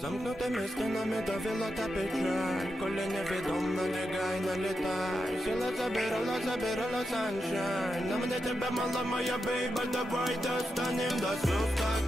Замкнутими стінами довела та печаль Коли невідомо лягай, налітай Сіла забирала, забирала саншайн На мене тебе мала моя бейба, давай достанем до звезд Так это потому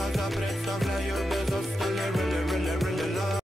la zapre, zapre, yo